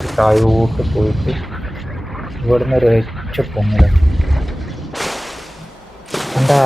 താഴോട്ട് പോയിട്ട് ഇവിടുന്ന് ഒരു ഒറ്റ പൊങ്ങല. എന്താ?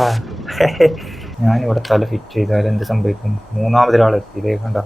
ഞാനിവിടെ തല ഫിറ്റ് ചെയ്താൽ എന്ത് സംഭവിക്കും? മൂന്നാമതൊരാൾ എത്തി. ഇതേ കണ്ട?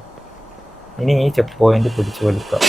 ഇനി ഈ ചെക്ക് പോയിന്റ് പിടിച്ചു വലിക്കാം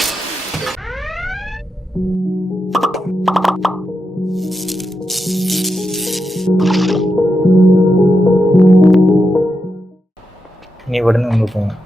ഇനി ഇവിടെ നിന്ന് പോകണം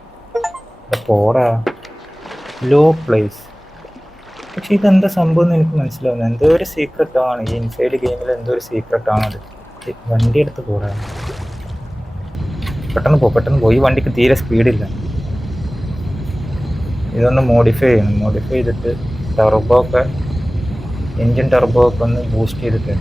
പോടാ. ലോ പ്ലേസ് പക്ഷെ ഇതെന്താ സംഭവം എന്ന് എനിക്ക് മനസ്സിലാവുന്നത് എന്തോ ഒരു സീക്രട്ട് ആണ്. ഈ ഇൻസൈഡ് ഗെയിമിൽ എന്തോ ഒരു സീക്രട്ട് ആണത് വണ്ടി എടുത്ത് പോരാ. പെട്ടെന്ന് പോ പെട്ടെന്ന് പോയി വണ്ടിക്ക് തീരെ സ്പീഡില്ല ഇതൊന്ന് മോഡിഫൈ ചെയ്യണം. മോഡിഫൈ ചെയ്തിട്ട് ടർബോ ഒക്കെ എൻജിൻ ടർബോ ഒക്കെ ഒന്ന് ബൂസ്റ്റ് ചെയ്തിട്ട്.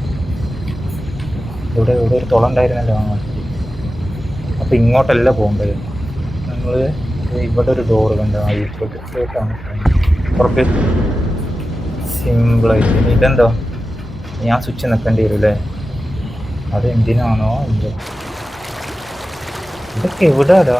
ഇവിടെ ഇവിടെ ഒരു തുള ഉണ്ടായിരുന്നല്ലോ വണ്ടി. അപ്പോൾ ഇങ്ങോട്ടല്ല പോകേണ്ടത് നമ്മൾ ഇവിടെ ഒരു ഡോറ് കണ്ടോ? ആ പ്രൊജക്റ്റിലോട്ടാണ് പുറത്ത് സിമ്പിളായിട്ട് ഇനി ഇതെന്തോ? ഞാൻ സ്വിച്ച് നിൽക്കേണ്ടി വരും അല്ലേ അത് എന്തിനാണോ? എന്തോ? ഇതൊക്കെ എവിടെയാടാ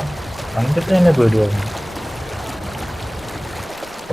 കണ്ടിട്ട് തന്നെ പേടിയായിരുന്നു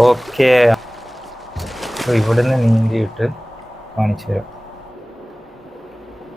ഓക്കെ ഇവിടെ നിന്ന് നീന്തിയിട്ട് കാണിച്ചു തരാം.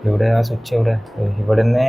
ഇവിടെ ആ സ്വിച്ച് എവിടെ? ഇവിടെ നിന്ന്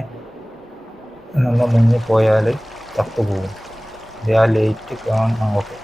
നമ്മൾ മുന്നിൽ പോയാൽ തപ്പ് പോകും. ഇത് ആ ലൈറ്റ് കാണാം. ഓക്കെ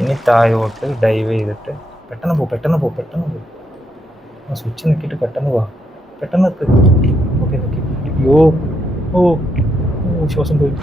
ഇനി താഴോട്ട് ഡൈവ് ചെയ്തിട്ട് പെട്ടെന്ന് പോ പെട്ടെന്ന് പോ പെട്ടെന്ന് പോ. ആ സ്വിച്ച് നിൽക്കിയിട്ട് പെട്ടെന്ന് പോവാ പെട്ടെന്ന് എത്ത് ഓക്കെ നോക്കി. അയ്യോ. ഓ ഓ ശ്വാസം പോയി.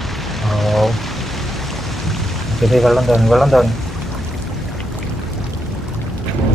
ഇതേ വെള്ളം തോന്നി വെള്ളം തോന്നി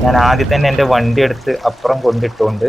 ഞാൻ ആദ്യം തന്നെ എന്റെ വണ്ടി എടുത്ത് അപ്പുറം കൊണ്ടിട്ടുകൊണ്ട്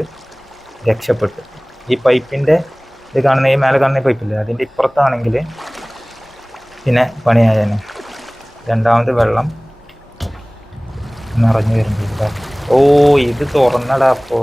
രക്ഷപ്പെട്ടു. ഈ പൈപ്പിന്റെ ഇത് കാണുന്ന ഈ മേലെ കാണുന്ന പൈപ്പില്ലേ? അതിന്റെ ഇപ്പുറത്താണെങ്കിൽ പിന്നെ പണിയായേനെ. രണ്ടാമത് വെള്ളം. നിറഞ്ഞു വരുന്നുണ്ട് ഓ ഇത് തുറന്നടാ അപ്പോ.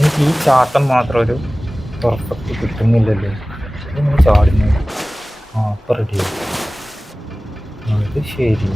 എനിക്ക് ഈ ചാട്ടം മാത്രം ഒരു പെർഫെക്റ്റ് കിട്ടുന്നില്ലല്ലോ. ഇങ്ങനെ ചാടുന്നു ആ അപ്പം റെഡി അത് ശരി.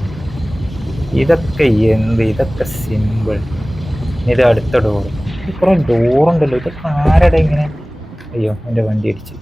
ഇതൊക്കെ എന്ത്? ഇതൊക്കെ സിമ്പിൾ ഇത് അടുത്ത ഡോർ കുറെ ഡോറുണ്ടല്ലോ ഇതൊക്കെ ആരുടെ ഇങ്ങനെ? അയ്യോ എന്റെ വണ്ടി അടിച്ച്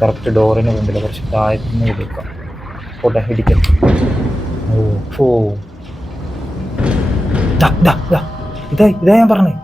കറക്റ്റ് ഡോറിന് മുമ്പിൽ കുറച്ച് താഴ്ത്തുന്നു എടുക്കാം. പോട്ടെ ഇടിക്കാം. ഓ. ഇതാ ഇതാ ഞാൻ പറഞ്ഞേ.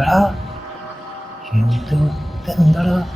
എടാ എന്തോ ഇതെന്താടാ?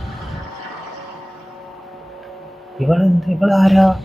ഇവളെന്ത് ഇവളാരാ?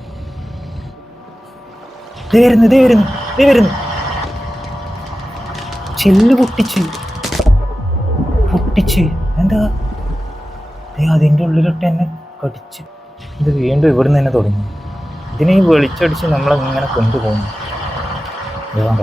ദേ വരുന്നു ദേ വരുന്നു ദേ വരുന്നു. ചെല്ല് പൊട്ടിച്ച്. പൊട്ടിച്ച്. എന്താ? ദേ അതിന്റെ ഉള്ളിലിട്ട് എന്നെ കടിച്ച്. ഇത് വീണ്ടും ഇവിടുന്ന് തന്നെ തുടങ്ങി. ഇതിനെ ഈ വെളിച്ചടിച്ച് നമ്മളങ്ങനെ കൊണ്ടുപോകുന്നു? വേണ്ട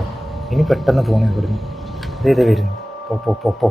ഇനി പെട്ടെന്ന് പോകണം ഇവിടുന്ന്. ഇതേ ഇതേ വരുന്നു. പോ പോ പോ പോ.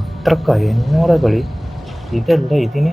അത്രക്ക. എന്നോടെ കളി? ഇതല്ല ഇതിന്?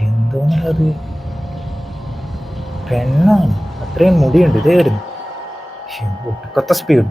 എന്തോന്നത് പെണ്ണാണ്. അത്രയും മുടിയുണ്ട്. ഇതേ വരുന്നു. ഒട്ടുക്കത്ത സ്പീഡ്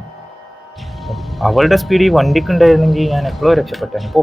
അവളുടെ സ്പീഡ് ഈ വണ്ടിക്കുണ്ടായിരുന്നെങ്കിൽ ഞാൻ എപ്പോഴും രക്ഷപ്പെട്ടേനെ. പോ.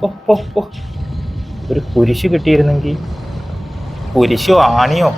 പോ പോ പോ. ഒരു കുരിശ് കിട്ടിയിരുന്നെങ്കിൽ കുരിശോ ആണിയോ.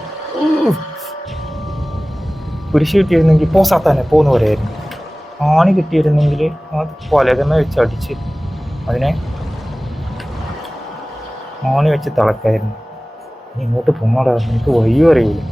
കുരിശ് കിട്ടിയിരുന്നെങ്കിൽ പോ സാത്താനെ പോന്ന് പറയായിരുന്നു. ആണി കിട്ടിയിരുന്നെങ്കിൽ അത് കൊലകമേ വെച്ച് അടിച്ച് അതിനെ ആണി വെച്ച് തിളക്കായിരുന്നു. ഇങ്ങോട്ട് പൊങ്ങാടാ എനിക്ക് വഴിയും അറിയില്ല.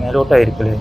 മേലോട്ടായിരിക്കില്ലേ?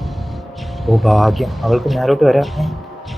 ഓ ഭാഗ്യം. അവൾക്ക് മേലോട്ട് വരാം.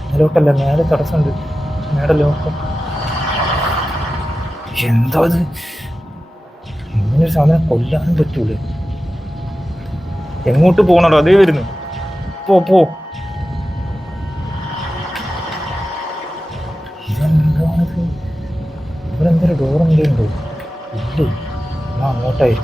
മേലോട്ടല്ല മേലെ തടസ്സമുണ്ട്. മേടല്ലോ എന്താ ഇങ്ങനൊരു സാധനം കൊല്ലാൻ പറ്റൂലേ. എങ്ങോട്ട് പോകണോ അതേ വരുന്നു. പോ പോ. ഇതെന്താണിത് ഇവിടെ എന്തൊരു ആ അങ്ങോട്ടായി.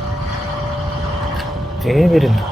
ദേ വരുന്നു.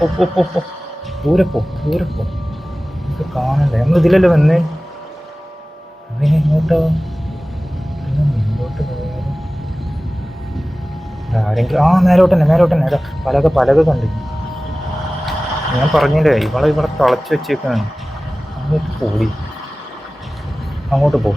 പോ പോ പോ പോ. പോ പോ. കാണണ്ടേ. നമ്മൾ ഇതിലല്ലേ വന്നേ? അങ്ങനെ പോയാലും ആരെങ്കിലും ആ മേലോട്ട് തന്നെ മേലോട്ട് തന്നെ പലക പലക കണ്ടു ഞാൻ പറഞ്ഞില്ലേ ഇവളെ ഇവിടെ തളച്ച് വെച്ചേക്കാണ്. അങ്ങോട്ട് പോയി. അങ്ങോട്ട് പോ.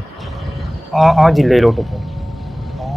ആ ആ ജില്ലയിലോട്ട് പോ.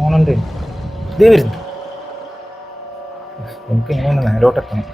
ആണുണ്ട് ഇതേ വരുന്നു. എനിക്ക് ഇങ്ങനെ നേരോട്ടെത്തണം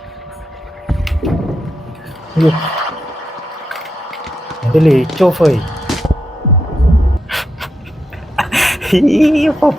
അയ്യോ. എന്റെ ലേറ്റ് ഓഫായി ഈ പോ.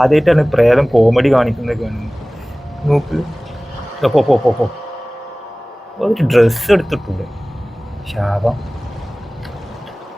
ആദ്യമായിട്ടാണ് പ്രേതം കോമഡി കാണിക്കുന്നത് കാണുന്നത്. നോക്ക്. പോ പോ പോ പോ. ഒരു ഡ്രസ്സ് എടുത്തിട്ടുണ്ട്. ശാപം.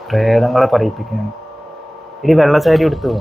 പ്രേതങ്ങളെ പറയിപ്പിക്കുന്നു ഇനി വെള്ള സാരി എടുത്തു?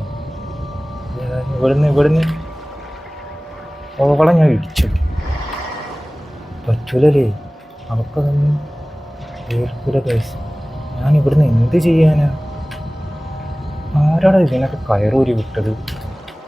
ഇവിടുന്ന് ഇവിടുന്ന്. ഓവളെ ഞാൻ ഇടിച്ചു. പറ്റൂലല്ലേ? കേസ് ഞാൻ ഇവിടുന്ന് എന്ത് ചെയ്യാനാ? ആരാടാ ഇതിനൊക്കെ കയറൂരി വിട്ടത്?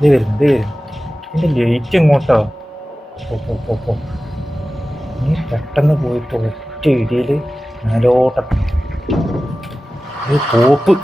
ഇത് വരും ഇത് വരും എന്റെ ലൈറ്റ് എങ്ങോട്ടാ? പോ നീ പെട്ടെന്ന് പോയിട്ട് ഒറ്റ ഇടിയിൽ മേലോട്ടെത്തണം ഇത് പോപ്പ്.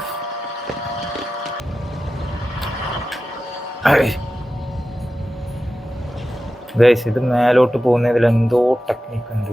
ഇത് മേലോട്ട് പോകുന്നതിൽ എന്തോ ടെക്നിക്ക് ഉണ്ട്.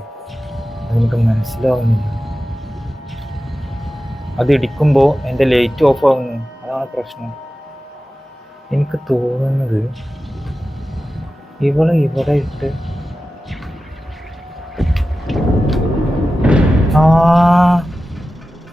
അതെനിക്ക് മനസ്സിലാവുന്നില്ല. അത് ഇടിക്കുമ്പോൾ എന്റെ ലൈറ്റ് ഓഫ് ആവുന്നു. അതാണ് പ്രശ്നം. എനിക്ക് തോന്നുന്നത് ഇവളെ ഇവിടെ ഇട്ട് ആ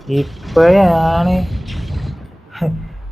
ഇപ്പോഴാണ്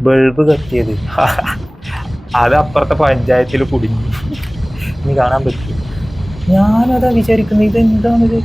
ബൾബ് കത്തിയത്. അത് അപ്പുറത്തെ പഞ്ചായത്തിൽ കുടുങ്ങി. ഇനി കാണാൻ പറ്റും. ഞാനതാ വിചാരിക്കുന്നത് ഇതെന്താണിത്?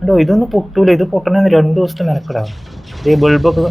ഉണ്ടോ ഇതൊന്നും പൊട്ടൂല. ഇത് പൊട്ടണെന്ന് രണ്ടു ദിവസത്തെ മെനക്കെടാ. ഇതേ ബൾബൊക്കെ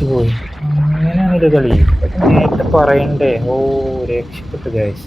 അടിച്ചു പോയി അങ്ങനെയാണ് ഒരു കളി. നേരത്തെ പറയണ്ടേ? ഓ രക്ഷപ്പെട്ടു ഗൈസ്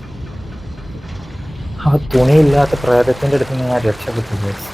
ആ തുണിയില്ലാത്ത പ്രേതത്തിന്റെ അടുത്ത് നിന്ന് ഞാൻ രക്ഷപ്പെട്ടു ഗൈസ്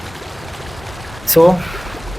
സോ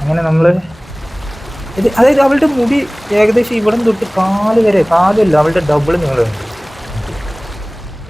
അങ്ങനെ നമ്മൾ ഇത് അതായത് അവളുടെ മുടി ഏകദേശം ഇവിടെ തൊട്ട് കാൽ വരെ കാലല്ല അവളുടെ ഡബിൾ നീളമുണ്ട്.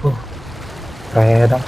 ഓ പ്രേതം.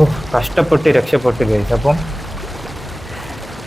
ഓ കഷ്ടപ്പെട്ട് രക്ഷപ്പെട്ടു ഗൈസ് അപ്പം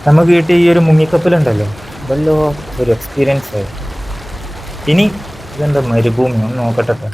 നമുക്ക് കിട്ടിയ ഈ ഒരു മുങ്ങിക്കപ്പലുണ്ടല്ലോ. വല്ലോ ഒരു എക്സ്പീരിയൻസ് ആയി. ഇനി ഇതെന്താ മരുഭൂമി? ഒന്ന് നോക്കട്ടെ ട്ടോ.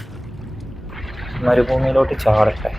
മരുഭൂമിയിലോട്ട് ചാടട്ടെ.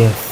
യെസ്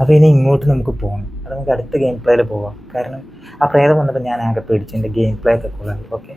അപ്പോൾ ഇനി ഇങ്ങോട്ട് നമുക്ക് പോകണം അത് നമുക്ക് അടുത്ത ഗെയിം പ്ലേയിൽ പോവാം. കാരണം ആ പ്രേതം വന്നപ്പോൾ ഞാൻ ആകെ പേടിച്ചു എന്റെ ഗെയിം പ്ലേ ഒക്കെ കൊള്ളാം. ഓക്കെ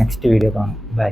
നെക്സ്റ്റ് വീഡിയോ കാണാം. ബൈ